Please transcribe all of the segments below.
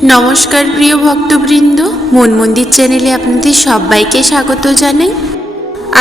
নমস্কার প্রিয় ভক্তবৃন্দ মন মন্দির চ্যানেলে আপনাদের সবাইকে স্বাগত জানাই।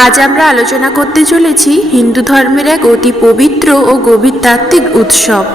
আজ আমরা আলোচনা করতে চলেছি হিন্দু ধর্মের এক অতি পবিত্র ও গভীর তাত্ত্বিক উৎসব,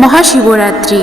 মহাশিবরাত্রি।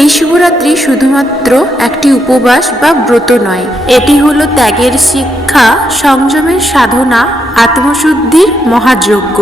এই শিবরাত্রি শুধুমাত্র একটি উপবাস বা ব্রত নয়, এটি হলো ত্যাগের শিক্ষা, সংযমের সাধনা, আত্মশুদ্ধির মহাযজ্ঞ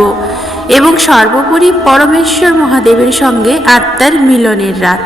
এবং সর্বোপরি পরমেশ্বর মহাদেবের সঙ্গে আত্মার মিলনের রাত।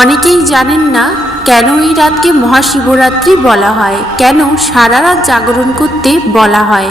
অনেকেই জানেন না কেন এই রাতকে মহাশিবরাত্রি বলা হয়, কেন সারা রাত জাগরণ করতে বলা হয়,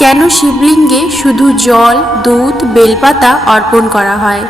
কেন শিবলিঙ্গে শুধু জল, দুধ, বেলপাতা অর্পণ করা হয়,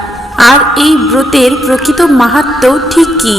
আর এই ব্রতের প্রকৃত মাহাত্ম ঠিক কী?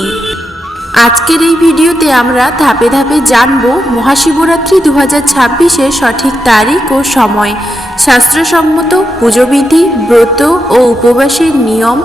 আজকের এই ভিডিওতে আমরা ধাপে ধাপে জানব মহাশিবরাত্রি দু হাজার সঠিক তারিখ ও সময়, শাস্ত্রসম্মত পুজোবিধি, ব্রত ও উপবাসের নিয়ম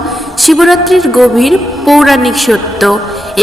শিবরাত্রির গভীর পৌরাণিক সত্য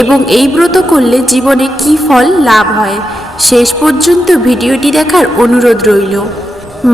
এবং এই ব্রত করলে জীবনে কি ফল লাভ হয়, শেষ পর্যন্ত ভিডিওটি দেখার অনুরোধ রইল।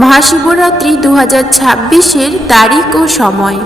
মহাশিবরাত্রি দু হাজার ছাব্বিশের তারিখ ও সময়,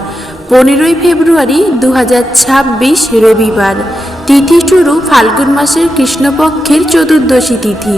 পনেরোই ফেব্রুয়ারি দু হাজার ছাব্বিশ রবিবার। তিথি শুরু ফাল্গুন মাসের কৃষ্ণপক্ষের চতুর্দশী তিথি।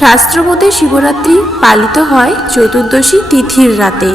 শাস্ত্রমতে শিবরাত্রি পালিত হয় চতুর্দশী তিথির রাতে।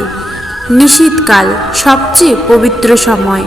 নিশীতকাল সবচেয়ে পবিত্র সময়।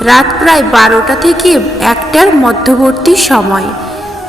রাত প্রায় বারোটা থেকে একটার মধ্যবর্তী সময়।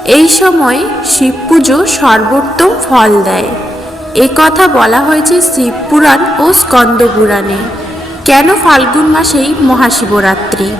এই সময় শিব পুজো সর্বোত্তম ফল দেয়। এ কথা বলা হয়েছে শিবপুরাণ ও স্কন্দ পুরাণে কেন ফাল্গুন মাসেই মহাশিবরাত্রি?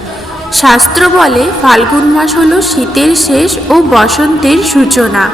শাস্ত্র বলে ফাল্গুন মাস হলো শীতের শেষ ও বসন্তের সূচনা।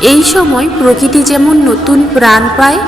এই সময় প্রকৃতি যেমন নতুন প্রাণ পায়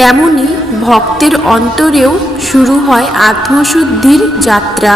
তেমনি ভক্তের অন্তরেও শুরু হয় আত্মশুদ্ধির যাত্রা।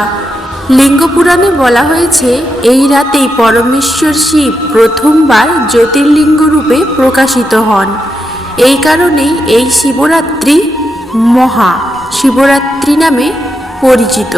লিঙ্গপুরাণে বলা হয়েছে, এই রাতেই পরমেশ্বর শিব প্রথমবার জ্যোতির্লিঙ্গ রূপে প্রকাশিত হন। এই কারণেই এই শিবরাত্রি মহা, শিবরাত্রি নামে পরিচিত।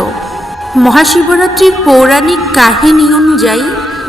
মহাশিবরাত্রির পৌরাণিক কাহিনী অনুযায়ী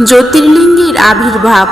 জ্যোতির্লিঙ্গের আবির্ভাব।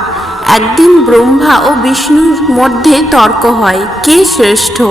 একদিন ব্রহ্মা ও বিষ্ণুর মধ্যে তর্ক হয়, কে শ্রেষ্ঠ?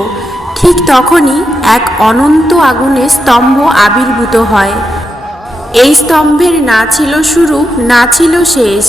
ঠিক তখনই এক অনন্ত আগুনের স্তম্ভ আবির্ভূত হয়। এই স্তম্ভের না ছিল শুরু, না ছিল শেষ।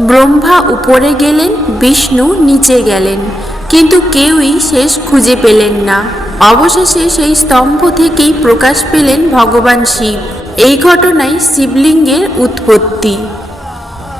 ব্রহ্মা উপরে গেলেন, বিষ্ণু নিচে গেলেন, কিন্তু কেউই শেষ খুঁজে পেলেন না। অবশেষে সেই স্তম্ভ থেকেই প্রকাশ পেলেন ভগবান শিব। এই ঘটনায় শিবলিঙ্গের উৎপত্তি।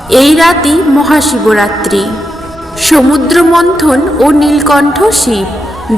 এই রাতই মহাশিবরাত্রি। সমুদ্র মন্থন ও নীলকণ্ঠ শিব।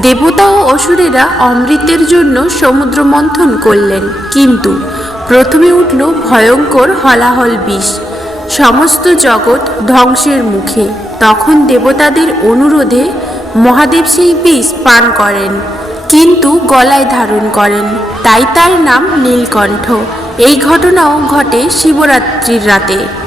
দেবতা ও অসুরেরা অমৃতের জন্য সমুদ্র মন্থন করলেন। কিন্তু প্রথমে উঠল ভয়ঙ্কর হলাহল বিষ। সমস্ত জগৎ ধ্বংসের মুখে। তখন দেবতাদের অনুরোধে মহাদেব সেই বিষ পান করেন, কিন্তু গলায় ধারণ করেন। তাই তার নাম নীলকণ্ঠ। এই ঘটনাও ঘটে শিবরাত্রির রাতে।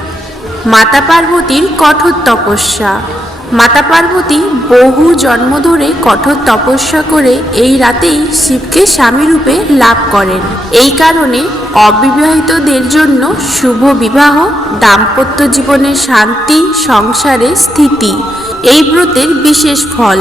মাতা পার্বতীর কঠোর তপস্যা। মাতা পার্বতী বহু জন্ম ধরে কঠোর তপস্যা করে এই রাতেই শিবকে স্বামীরূপে লাভ করেন। এই কারণে অবিবাহিতদের জন্য শুভ বিবাহ, দাম্পত্য জীবনের শান্তি, সংসারে স্থিতি, এই ব্রতের বিশেষ ফল।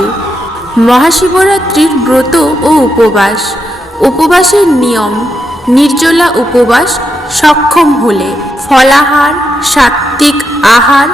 মহাশিবরাত্রির ব্রত ও উপবাস। উপবাসের নিয়ম, নির্জলা উপবাস সক্ষম হলে ফলাহার, সাত্ত্বিক আহার,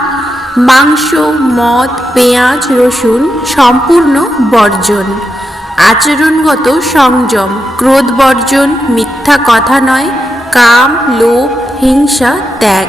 মাংস, মদ, পেঁয়াজ, রসুন সম্পূর্ণ বর্জন। আচরণগত সংযম, ক্রোধ বর্জন, মিথ্যা কথা নয়, কাম, লোভ, হিংসা, ত্যাগ।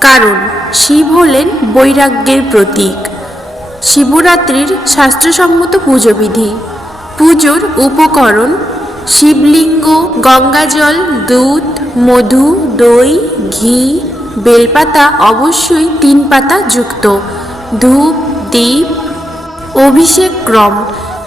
কারণ শিব হলেন বৈরাগ্যের প্রতীক। শিবরাত্রির শাস্ত্রসম্মত পুজোবিধি। পুজোর উপকরণ শিবলিঙ্গ, গঙ্গাজল, দুধ মধু, দই, ঘি, বেলপাতা অবশ্যই তিন পাতা যুক্ত। ধূপ দ্বীপ অভিষেক ক্রম,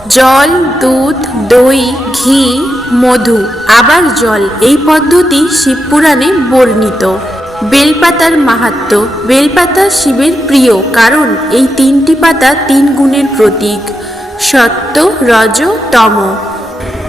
জল, দুধ, দই, ঘি, মধু, আবার জল এই পদ্ধতি শিবপুরাণে বর্ণিত। বেলপাতার মাহাত্ম্য, বেলপাতা শিবের প্রিয়, কারণ এই তিনটি পাতা তিন গুণের প্রতীক, সত্য, রজ, তম।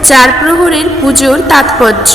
চার প্রহরের পুজোর তাৎপর্য।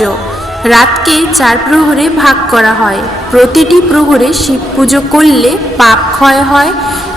রাতকে চার প্রহরে ভাগ করা হয়। প্রতিটি প্রহরে শিব পুজো করলে পাপ ক্ষয় হয়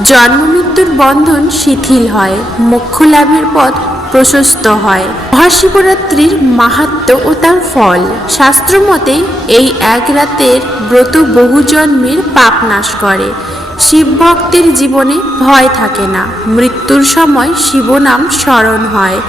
জন্ম মৃত্যুর বন্ধন শিথিল হয় মোক্ষ লাভের পথ প্রশস্ত হয়। মহাশিবরাত্রির মাহাত্ম্য ও তার ফল। শাস্ত্রমতে এই এক রাতের ব্রত বহু জন্মের পাপ নাশ করে। শিব ভক্তের জীবনে ভয় থাকে না। মৃত্যুর সময় শিবনাম স্মরণ হয়।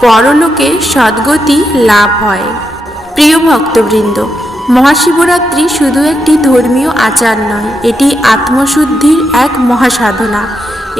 পরলোকে সদ্গতি লাভ হয়। প্রিয় ভক্তবৃন্দ, মহাশিবরাত্রি শুধু একটি ধর্মীয় আচার নয়, এটি আত্মশুদ্ধির এক মহাসাধনা।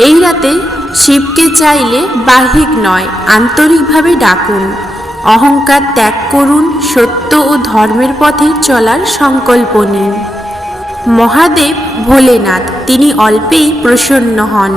এই রাতে শিবকে চাইলে বাহ্যিক নয়, আন্তরিকভাবে ডাকুন। অহংকার ত্যাগ করুন, সত্য ও ধর্মের পথে চলার সংকল্প নিন। মহাদেব ভোলেনাথ, তিনি অল্পেই প্রসন্ন হন।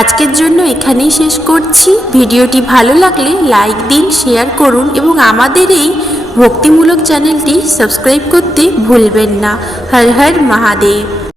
আজকের জন্য এখানেই শেষ করছি। ভিডিওটি ভালো লাগলে লাইক দিন, শেয়ার করুন এবং আমাদের এই ভক্তিমূলক চ্যানেলটি সাবস্ক্রাইব করতে ভুলবেন না হর হর মহাদেব